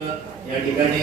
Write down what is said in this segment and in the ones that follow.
या ठिकाणी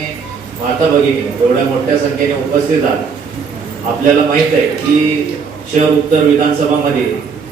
माता भगिनी एवढ्या मोठ्या संख्येने उपस्थित आहात आपल्याला माहीत आहे की शहर उत्तर विधानसभामध्ये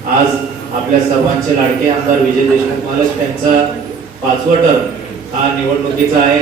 आज आपल्या सर्वांचे लाडके आमदार विजय देशमुख महाराज त्यांचा पाचवा टर्म हा निवडणुकीचा आहे.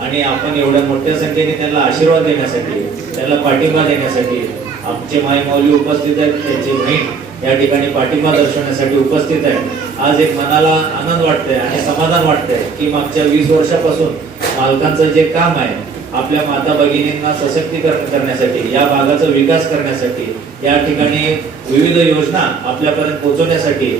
आणि आपण एवढ्या मोठ्या संख्येने त्यांना आशीर्वाद देण्यासाठी त्यांना पाठिंबा देण्यासाठी आमचे माई माऊली उपस्थित आहेत त्यांची बहीण या ठिकाणी पाठिंबा दर्शवण्यासाठी उपस्थित आहे. आज एक मनाला आनंद वाटतंय आणि समाधान वाटतंय की मागच्या वीस वर्षापासून मालकांचं जे काम आहे आपल्या माता भगिनींना सशक्तीकरण करण्यासाठी या भागाचा विकास करण्यासाठी या ठिकाणी विविध योजना आपल्यापर्यंत पोहोचवण्यासाठी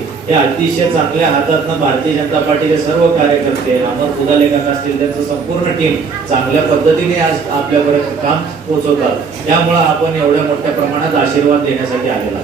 या अतिशय चांगल्या हातातनं भारतीय जनता पार्टीचे सर्व कार्यकर्ते अमर पुदाले असतील त्यांचं संपूर्ण टीम चांगल्या पद्धतीने आज आपल्यापर्यंत काम पोहोचवतात. त्यामुळं आपण एवढ्या मोठ्या प्रमाणात आशीर्वाद देण्यासाठी आलेला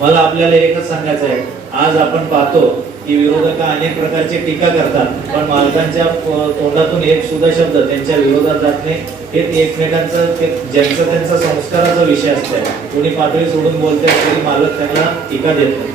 मला आपल्याला एकच सांगायचं आहे. आज आपण पाहतो की विरोधक अनेक प्रकारची टीका करतात पण मालकांच्या तोंडातून एक सुद्धा शब्द त्यांच्या विरोधात जात नाही हे एकमेकांचं ज्यांचं त्यांचा संस्काराचा विषय असतोय. कोणी पातळी सोडून बोलते तरी मालक त्यांना टीका देत नाही.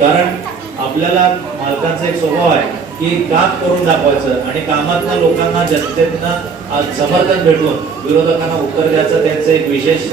कारण आपल्याला मालकांचा एक स्वभाव आहे की काम करून दाखवायचं आणि कामातल्या लोकांना जनतेतनं समर्थन भेटून विरोधकांना उत्तर द्यायचं त्यांचं एक विशेष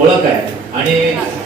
ओळख आहे. आणि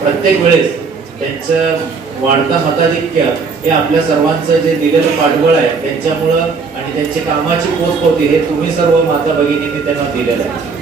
प्रत्येक वेळेस त्यांचं वाढता मताधिक्य हे आपल्या सर्वांचं जे दिलेलं पाठबळ आहे त्यांच्यामुळं आणि त्यांची कामाची पोचपावती हे तुम्ही सर्व माता भगिनींनी त्यांना दिलेलं आहे.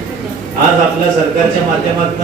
आज आपल्या सरकारच्या माध्यमातून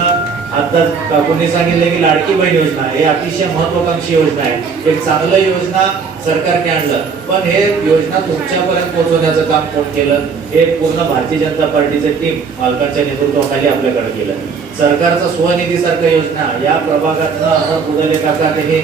आता काकूंनी सांगितलं की लाडकी बहीण योजना हे अतिशय महत्वाकांक्षी योजना आहे. एक चांगलं योजना सरकारने आणलं. पण हे योजना तुमच्यापर्यंत पोहोचवण्याचं काम कोण केलं? हे पूर्ण भारतीय जनता पार्टीचे टीम मालकांच्या नेतृत्वाखाली आपल्याकडे केलं. सरकारचा स्वनिधी सारख्या योजना या प्रभागातनं अमर बुदले काका त्यांनी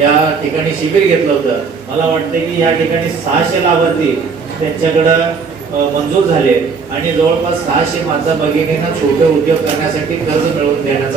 या ठिकाणी शिबिर घेतलं होतं. मला वाटतं की या ठिकाणी सहाशे लाभार्थी त्यांच्याकडं मंजूर झाले. आणि जवळपास सहाशे माता भगिनींना छोटे उद्योग करण्यासाठी कर्ज मिळवलं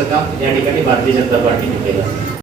काम या ठिकाणी भारतीय जनता पार्टीने केलं.